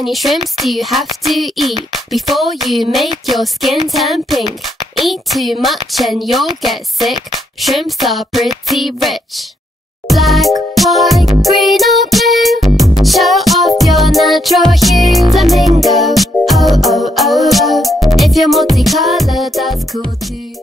many shrimps do you have to eat before you make your skin turn pink? Eat too much and you'll get sick. Shrimps are pretty rich. Black, white, green or blue, show off your natural hue. Flamingo, oh oh oh oh. If you're multicolored, that's cool too.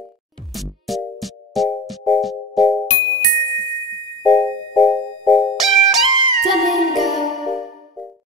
Flamingo.